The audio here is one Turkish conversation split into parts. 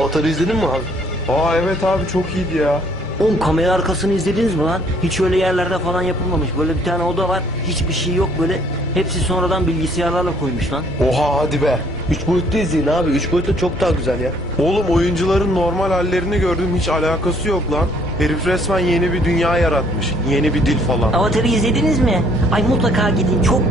Avatar'ı izledin mi abi? Aa evet abi çok iyiydi ya. Oğlum kamera arkasını izlediniz mi lan? Hiç öyle yerlerde falan yapılmamış. Böyle bir tane oda var. Hiçbir şey yok böyle. Hepsi sonradan bilgisayarlarla koymuş lan. Oha hadi be. Üç boyutlu izleyin abi. Üç boyutlu çok daha güzel ya. Oğlum oyuncuların normal hallerini gördüm hiç alakası yok lan. Herif resmen yeni bir dünya yaratmış. Yeni bir dil falan. Avatar'ı izlediniz mi? Ay mutlaka gidin. Çok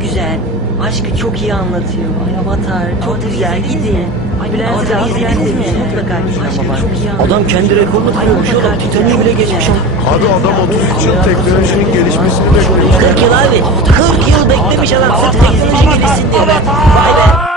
güzel. Aşkı çok iyi anlatıyor. Ay Avatar çok güzel. Gidin. Ay Bülent Avatar'ı izlediniz mi? Mutlaka gidin. Aşkı çok iyi Adam kendi rekorunu kırmış oğlum. Titanic'i bile geçmiş. Abi adam 33 yıl teknolojinin gelişmesini bekliyor. 40 yıl abi. 40 yıl beklemiş adam. Sırf teknoloji gelişsin diye be. Vay be.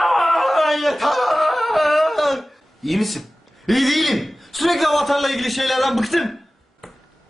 İyi misin? İyi değilim. Sürekli avatarla ilgili şeylerden bıktım.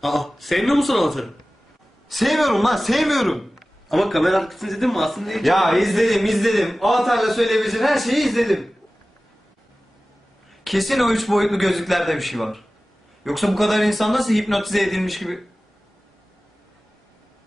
Aa, sevmiyor musun Avatar'ı? Sevmiyorum lan sevmiyorum. Ama kamera arkasını izledin mi? Aslında hiç... Ya izledim izledim. Avatarla söyleyebileceğin her şeyi izledim. Kesin o üç boyutlu gözlüklerde bir şey var. Yoksa bu kadar insan nasıl hipnotize edilmiş gibi...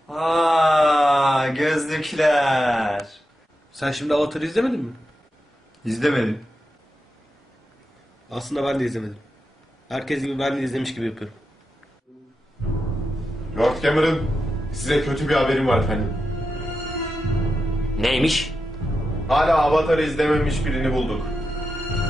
Aa gözlükler. Sen şimdi Avatar'ı izlemedin mi? İzlemedim. Aslında ben de izlemedim. Herkes gibi ben de izlemiş gibi yapıyorum. Lord Cameron size kötü bir haberim var efendim. Neymiş? Hala Avatar'ı izlememiş birini bulduk.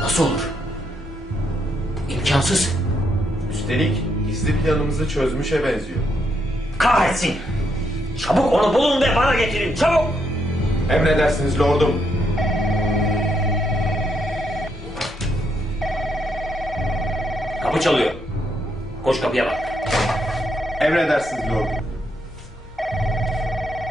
Nasıl olur? İmkansız. Üstelik gizli planımızı çözmüşe benziyor. Kahretsin. Çabuk onu bulun ve bana getirin. Çabuk. Emredersiniz lordum. Kapı çalıyor. Koş kapıya bak. Emredersiniz lordum.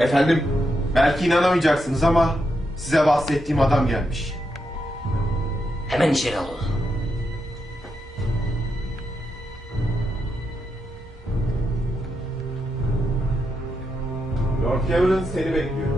Efendim, belki inanamayacaksınız ama size bahsettiğim adam gelmiş. Hemen içeri al onu. Lord Cameron seni bekliyor.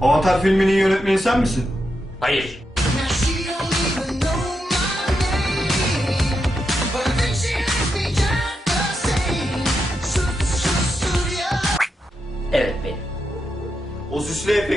Avatar filminin yönetmeni sen misin? Hayır.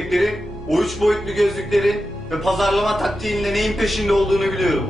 Süslü efektleri, o üç boyutlu gözlükleri ve pazarlama taktiğinle neyin peşinde olduğunu biliyorum.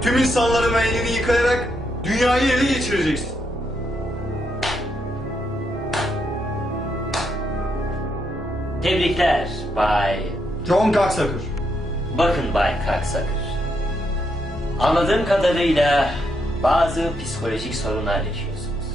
Tüm insanların elini yıkayarak dünyayı ele geçireceksin. Tebrikler Bay. John Cocksucker. Bakın Bay Kaksakır. Anladığım kadarıyla bazı psikolojik sorunlar yaşıyorsunuz.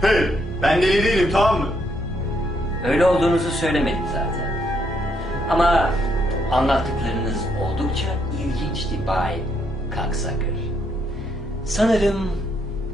Hey, ben deli değilim tamam mı? Öyle olduğunuzu söylemedim zaten. Ama anlattıklarınız oldukça ilginçti Bay Kaksakır. Sanırım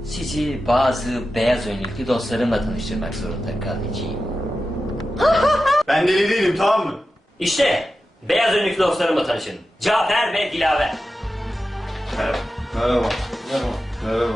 sizi bazı beyaz önlüklü dostlarımla tanıştırmak zorunda kalacağım. Ben deli değilim tamam mı? İşte beyaz önlüklü dostlarımla tanışın. Cafer ve Dilaver. Merhaba. Merhaba. Merhaba.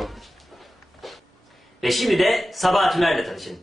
Ve şimdi de Sabahat Ümer'le tanışın.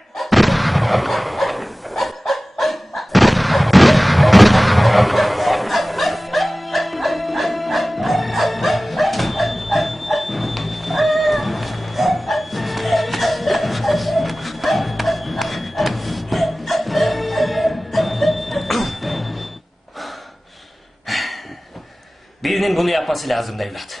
Birinin bunu yapması lazım evlat.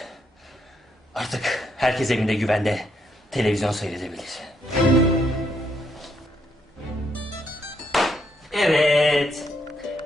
Artık herkes evinde güvende televizyon seyredebilir. Evet.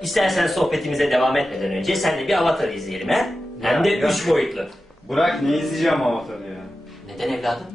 İstersen sohbetimize devam etmeden önce senle bir avatar izleyelim he? Hem de Ya, ya. üç boyutlu. Bırak ne izleyeceğim Avatar'ı ya? Neden evladım?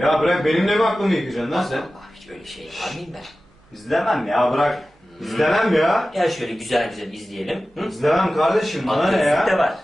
Ya bırak benimle mi aklımı yıkacaksın lan sen? Aa, hiç öyle şey var mıyım ben? İzlemem ya bırak. İzlemem ya. Gel şöyle güzel güzel izleyelim. Hı? İzlemem kardeşim bana ne Gözlük de ya? var.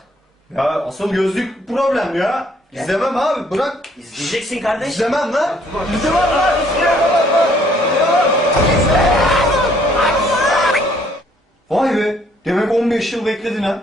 Ya asıl gözlük problem ya. İzlemem abi bırak. İzleyeceksin kardeş. İzlemem lan. İzlemem lan. Vay be. Demek 15 yıl bekledin ha.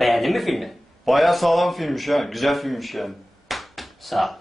Beğendin mi filmi? Bayağı sağlam filmmiş ha. Güzel filmmiş yani. Sağ ol.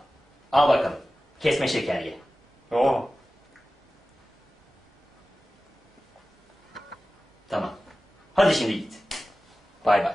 Al bakalım. Kesme şeker ye. Oo. Tamam. Hadi şimdi git. Bay bay.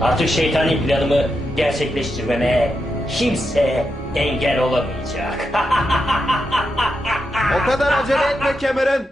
Artık şeytani planımı gerçekleştirmeme kimse engel olamayacak. O kadar acele etme Cameron.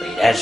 Beyler,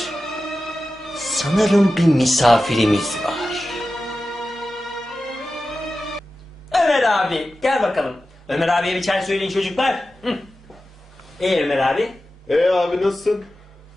sanırım bir misafirimiz var. Ömer abi, gel bakalım. Ömer abiye bir çay söyleyin çocuklar. Hı. Ee Ömer abi? E abi nasılsın?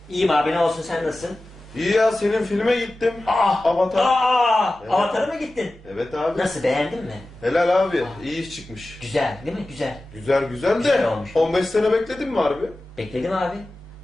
İyiyim abi ne olsun sen nasılsın? İyi ya senin filme gittim. Ah, Avatar. Aa, Avatar'a mı gittin? Evet abi. Nasıl beğendin mi? Helal abi. İyi iş çıkmış. Güzel değil mi? Güzel. Güzel güzel de Güzel olmuş. 15 sene bekledin mi harbi? Bekledim abi.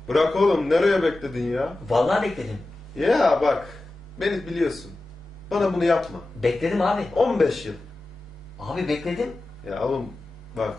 Bırak oğlum nereye bekledin ya? Vallahi bekledim. Ya bak beni biliyorsun. Bana bunu yapma. Bekledim abi. 15 yıl. Abi bekledim. Ya oğlum bak.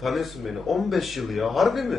Tanıyorsun beni. 15 yıl ya. Harbi mi?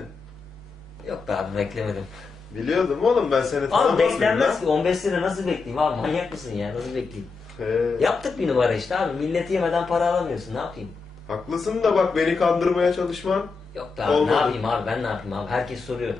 Yok be abi beklemedim. Biliyordum oğlum ben seni Abi tanımaz mıyım beklenmez lan? ki 15 sene nasıl bekleyeyim abi manyak mısın ya nasıl bekleyeyim? He, Yaptık bir numara işte abi milleti yemeden para alamıyorsun ne yapayım? haklısın da bak beni kandırmaya çalışman. Yok be abi Olmadı. ne yapayım abi ben ne yapayım abi herkes soruyor.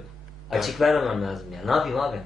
Açık vermemem lazım ya ne yapayım abi?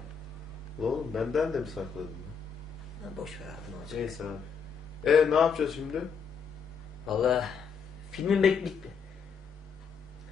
Oğlum benden de mi sakladın? Ha, Boş ver abi ne olacak? Neyse abi. E ne yapacağız şimdi? Valla filmin bek bitti.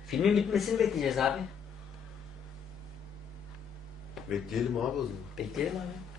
Filmin bitmesini bekleyeceğiz abi. Bekleyelim abi o zaman. Bekleyelim abi.